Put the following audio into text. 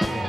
Yeah.